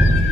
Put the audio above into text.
you